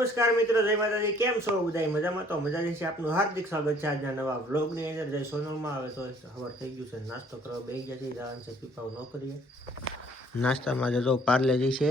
નમસ્કાર મિત્રો જય માતાજી. કેમ છો બધા? મજામાં? તો મજાની છે. આપનું હાર્દિક સ્વાગત છે આજના નવા વ્લોગની અંદર. જય સોનલમાં આવે તો ખબર થઈ ગયું છે. નાસ્તો કરવા બે છે. જવાનું છે પીપાવ નોકરીએ. નાસ્તામાં જો પાર્લેજી છે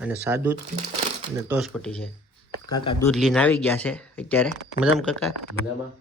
અને સાદું અને ટોસપટી છે. કાકા દૂધ લઈને આવી ગયા છે અત્યારે. મજામાં કાકા? મજામાં.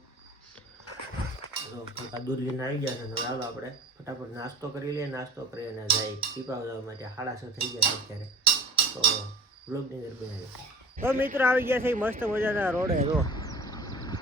કાકા દૂધ લઈને આવી ગયા છે ને હવે આપણે ફટાફટ નાસ્તો કરી લઈએ. નાસ્તો કરી અને જાય. પીપાવ જવા માટે સાડા છ થઈ ગયા છે અત્યારે. તો બ્લોગની અંદર બનાવીએ તો મિત્રો આવી ગયા છે ઈ મસ્ત મજાના રોડે. જો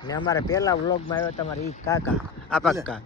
ને અમારે પહેલા વ્લોગમાં આવ્યો તમારે ઈ કાકા. આ કાકા.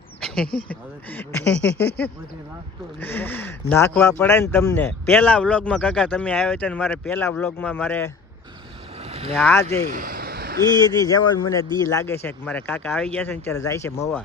નાખવા પડે ને તમને. પહેલા વ્લોગમાં કાકા તમે આવ્યો હતા ને મારે પહેલા વ્લોગમાં મારે ને આજે ઈ દી જેવો જ મને દી લાગે છે કે મારે કાકા આવી ગયા છે ને અત્યારે જાય છે મવા.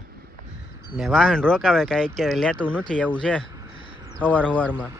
ને વાહન રોકાવે કાંઈ અત્યારે લેતું નથી એવું છે સવાર સવારમાં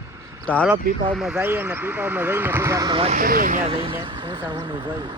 તો હાલો પીપાવમાં જઈએ અને પીપાવમાં જઈને પછી આપણે વાત કરીએ ત્યાં જઈને. હું સાહુનું જોઈએ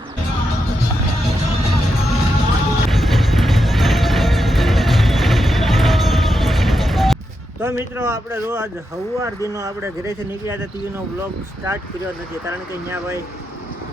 તો મિત્રો આપણે જો આજ સવાર દિનો આપણે ઘરેથી નીકળ્યા હતા ટીવીનો બ્લોગ સ્ટાર્ટ કર્યો નથી. કારણ કે ત્યાં ભાઈ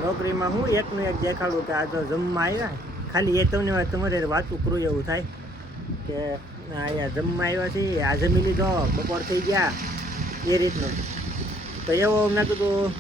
નોકરીમાં હું એકનું એક દેખાડું કે આ તો જમવા આવ્યા. ખાલી એ તમને તમારે વાતું કરું એવું થાય કે અહીંયા જમવા આવ્યા છે, આ જમી લીધો, બપોર થઈ ગયા. એ રીતનું. તો એવો મેં કીધું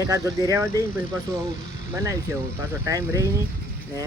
એક આધો દી રહેવા દઈને પછી પાછું બનાવી છે પાછો ટાઈમ રહી નહીં ને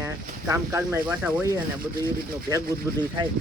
કામકાજમાં પાછા હોઈએ અને બધું એ રીતનું ભેગું બધું થાય.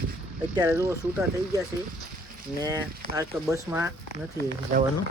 અત્યારે જુઓ છૂટા થઈ ગયા છે ને આજ તો બસમાં નથી જવાનું.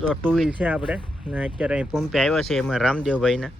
તો ટુ વ્હીલ છે આપણે ને અત્યારે અહીં પંપે આવ્યા છે એમાં રામદેવભાઈના.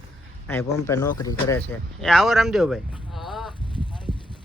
અહીં પંપે નોકરી કરે છે. એ આવો રામદેવભાઈ.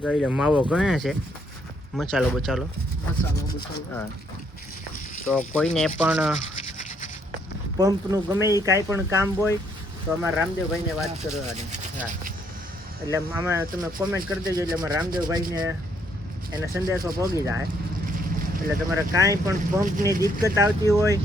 જોઈ લે માવો ગણે છે. મસાલો બચાલો. હા. તો કોઈને પણ પંપનું ગમે એ કાંઈ પણ કામ હોય, તો અમારા રામદેવભાઈને વાત કરવાની. હા. એટલે આમાં તમે કોમેન્ટ કરી દેજો, એટલે અમારા રામદેવભાઈને એને સંદેશો પહોંચી જાય. એટલે તમારે કાંઈ પણ પંપની દિક્કત આવતી હોય,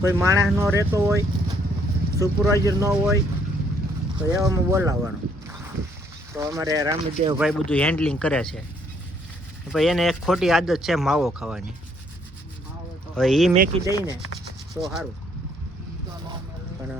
કોઈ માણસ ન રહેતો હોય સુપરવાઇઝર ન હોય, તો એવામાં બોલાવવાનું. તો અમારે રામદેવભાઈ બધું હેન્ડલિંગ કરે છે. પછી એને એક ખોટી આદત છે માવો ખાવાની. હવે એ મેકી દઈને તો સારું પણ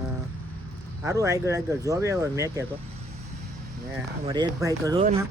સારું આગળ આગળ જોવે હવે મેકે તો. ને અમારે એક ભાઈ તો જોવે ને.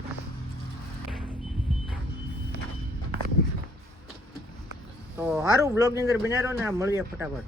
તો સારું બ્લોગની અંદર બનાવ્યો ને આ મળીએ ફટાફટ.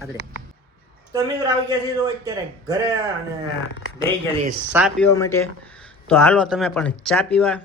આગળ તો મિત્રો આવી ગયા છીએ અત્યારે ઘરે અને બે ગયા ચા પીવા માટે. તો હાલો તમે પણ ચા પીવા.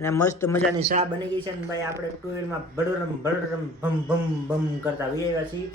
ને મસ્ત મજાની શાહ બની ગઈ છે ને ભાઈ આપણે ટુ વ્હીલમાં ભડરમ બડરમ ભમ ભમ ભમ કરતા વી છીએ,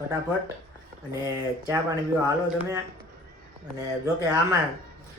ફટાફટ. અને ચા પાણી પીવા હાલો તમે. અને જોકે આમાં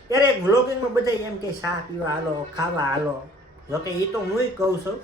ત્યારે વ્લોગિંગમાં બધા એમ કે ચા પીવા હાલો, ખાવા હાલો. જોકે એ તો હું કહું છું,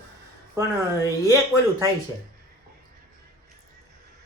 પણ એક ઓલું થાય છે.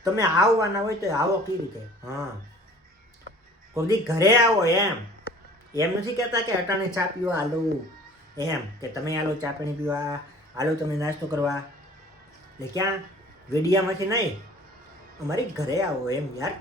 તમે આવવાના હોય તો આવો કઈ રીતે? હા. કોઈ ઘરે આવો એમ. એમ નથી કહેતા કે અટાણે ચા પીવા હાલો. એમ કે તમે આલો ચા પાણી પીવા, આલો તમે નાસ્તો કરવા. એટલે ક્યાં? વેડિયામાંથી નહીં. અમારી ઘરે આવો એમ યાર.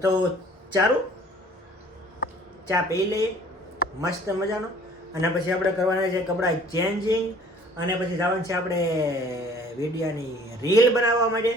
તો ચારું ચા પી લઈએ મસ્ત મજાનો. અને પછી આપણે કરવાના છે કપડાં ચેન્જિંગ અને પછી જવાનું છે આપણે વીડિયાની રીલ બનાવવા માટે.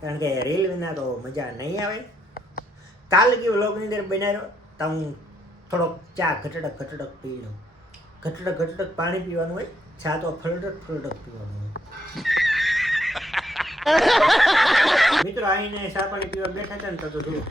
કારણ કે રીલ વિના તો મજા નહીં આવે. કાલ કે વ્લોગની અંદર બનાવ્યો? તો હું થોડોક ચા ઘટડક ઘટડક પી લઉં ઘટડક ઘટડક પાણી પીવાનું હોય ચા તો ફલડક ફલડક પીવાનું હોય. મિત્રો આવીને ચા પાણી પીવા બેઠા હતા ને તો તો જુઓ.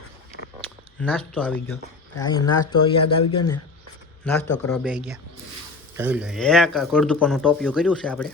નાસ્તો આવી ગયો. અહીં નાસ્તો યાદ આવી ગયો ને નાસ્તો કરવા બે ગયા. જોઈ લો એક કોળદુપાનું ટોપિયું કર્યું છે આપણે.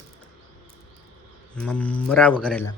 મમરા વઘરેલા.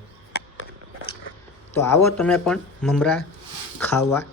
તો આવો તમે પણ મમરા ખાવા.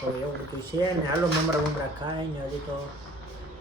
તો એવું બધું છે ને હાલો મમરા મમરા ખાય ને હજી તો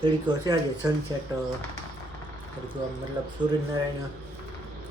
તડકો છે હજી સનસેટ તડકો મતલબ સૂર્યનારાયણ,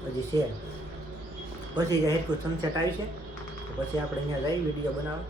હજી છે. પછી જાહેર કોઈ સનસેટ આવી છે. પછી આપણે અહીંયા જઈ વીડિયો બનાવો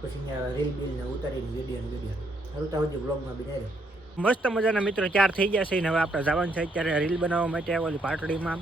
પછી અહીંયા રીલ બિલને ઉતારીને વીડિયો વીડિયો સારું તો હજી બ્લોગમાં બનાવી મસ્ત મજાના મિત્રો ચાર થઈ ગયા છે ને હવે આપણે જવાનું છે અત્યારે રીલ બનાવવા માટે ઓલી પાટડીમાં.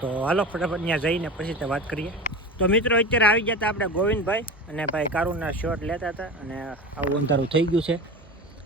તો હાલો, ફટાફટ ત્યાં જઈને પછી તે વાત કરીએ. તો મિત્રો અત્યારે આવી ગયા હતા આપણે ગોવિંદભાઈ અને ભાઈ કારુના શોટ લેતા હતા અને આવું અંધારું થઈ ગયું છે.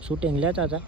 શૂટિંગ લેતા હતા.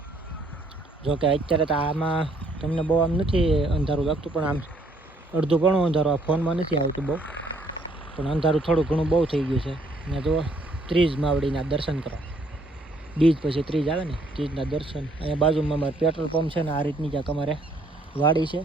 જોકે અત્યારે તો આમાં તમને બહુ આમ નથી અંધારું લાગતું પણ આમ અડધું ઘણું અંધારું. આ ફોનમાં નથી આવતું બહુ પણ અંધારું થોડું ઘણું બહુ થઈ ગયું છે. ને જો ત્રીજ માવડીના દર્શન કરો બીજ પછી ત્રીજ આવે ને ત્રીજના દર્શન. અહીંયા બાજુમાં અમારે પેટ્રોલ પંપ છે ને આ રીતની ક્યાંક અમારે વાડી છે.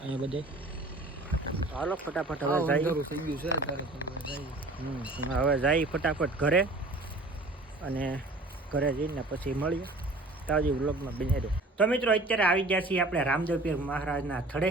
અહીંયા બધે. હાલો ફટાફટ હવે જાય. થઈ ગયું છે અત્યારે તમે જાય. હમ, હવે જાય ફટાફટ ઘરે. અને ઘરે જઈને પછી મળીએ. તાજી વ્લોગમાં બની રહ્યો તો મિત્રો, અત્યારે આવી ગયા છીએ આપણે રામદેવપીર મહારાજના થડે.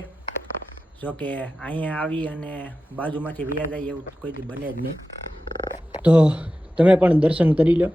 જો કે અહીંયા આવી અને બાજુમાંથી વ્યા જાય એવું કોઈ બને જ નહીં. તો તમે પણ દર્શન કરી લો.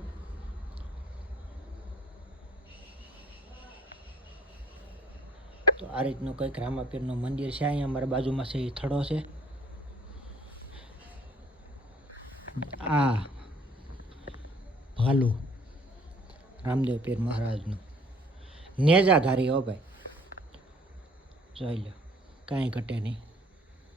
તો આ રીતનું કંઈક રામાપીરનું મંદિર છે. અહીંયા અમારા બાજુમાં છે થડો છે. આ ભાલુ. રામદેવ પીર મહારાજનું. નેજાધારી હો ભાઈ. જોઈ લો કાંઈ ઘટે નહીં.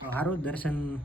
તો સારું દર્શન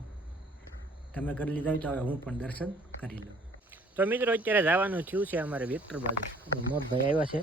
તમે કરી લીધા હોય તો હવે હું પણ દર્શન કરી લઉં. તો મિત્રો અત્યારે જવાનું થયું છે અમારે વિક્ટર બાજુ. મોટભાઈ આવ્યા છે.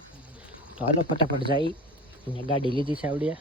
તો હાલો ફટાફટ જાય અહીંયા ગાડી લીધી છે આવડ્યા.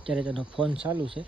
અત્યારે તેનો ફોન ચાલુ છે.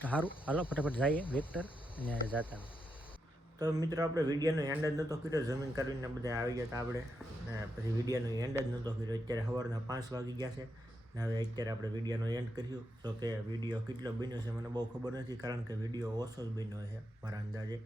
તો સારું હાલો ફટાફટ જઈએ વિક્ટર અને જતા તો મિત્રો, આપણે વિડીયોનો એન્ડ જ નહોતો કર્યો. જમીન કરીને બધા આવી ગયા હતા આપણે. પછી વિડીયોનો એન્ડ જ નહોતો કર્યો. અત્યારે સવારના પાંચ વાગી ગયા છે. ને હવે અત્યારે આપણે વિડીયોનો એન્ડ કર્યું. તો કે વીડિયો કેટલો બન્યો છે મને બહુ ખબર નથી, કારણ કે વીડિયો ઓછો જ બન્યો છે મારા અંદાજે.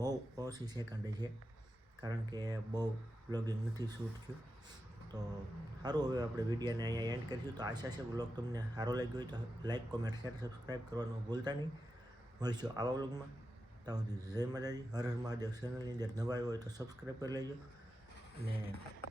બહુ ઓછી સેકન્ડે છે. કારણ કે બહુ બ્લોગિંગ નથી શૂટ થયું. તો સારું, હવે આપણે વિડીયોને અહીંયા એન્ડ કરીશું. તો આશા છે બ્લોગ તમને સારો લાગ્યો હોય તો લાઇક કોમેન્ટ શેર સબસ્ક્રાઈબ કરવાનું ભૂલતા નહીં. મળશું આવા બ્લોગમાં ત્યાં સુધી જય માતાજી. હર હર મહાદેવ ચેનલની અંદર નવાઈ હોય તો સબસ્ક્રાઈબ કરી લેજો અને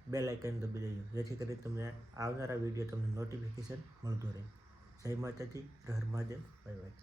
બે લાઇકન દબી દેજો, જેથી કરી તમને આવનારા વીડિયો તમને નોટિફિકેશન મળતું રહે. જય માતાજી, હર હર મહાદેવ બાય બાય